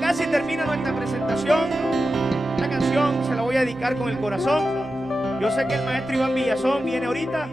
Casi termina nuestra presentación. Esta canción se la voy a dedicar con el corazón. Yo sé que el maestro Iván Villazón viene ahorita.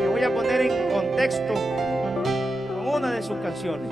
Le voy a poner en contexto con una de sus canciones.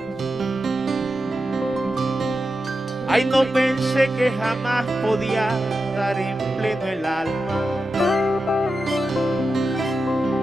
Ay, no pensé que jamás podía dar en pleno el alma.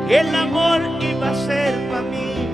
Que el amor iba a ser para mí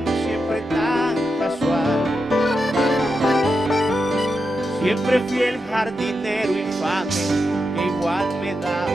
Siempre fui el jardinero infame que igual me da.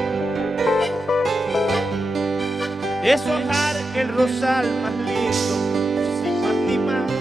Deshojar el rosal más lindo, sin más ni más.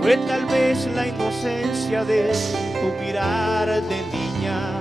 Fue tal vez la inocencia de tu mirar de niña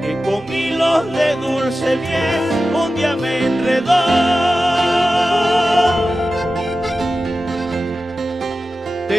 que con hilos de dulce miel un día me enredó.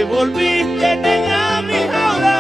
Volviste negra mi jaula,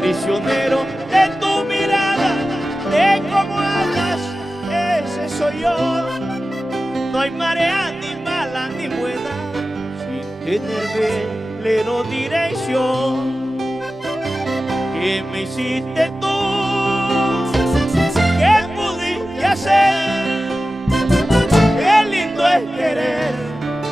prisionero de tu mirada, de cómo hablas, ese soy yo. No hay marea ni mala ni buena, sin tener velero dirección. ¿Qué me hiciste tú?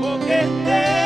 Por bravo que esté,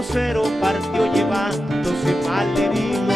crucero partió llevándose mal herido.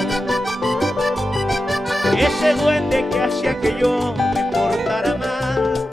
Ese duende que hacía que yo me portara mal.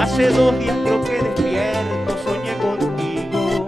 Hace dos días creo que despierto soñé contigo.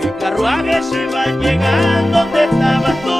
El carruaje se va llegando donde estabas.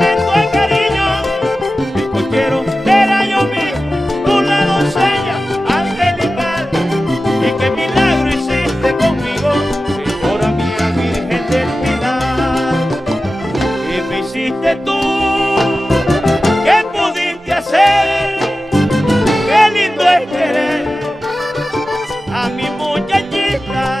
a mi muchachita,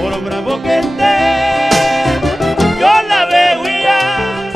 por bravo que esté, yo la veo y ya,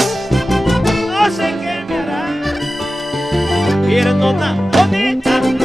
no sé qué me hará, pierno tan bonita.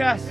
Yes.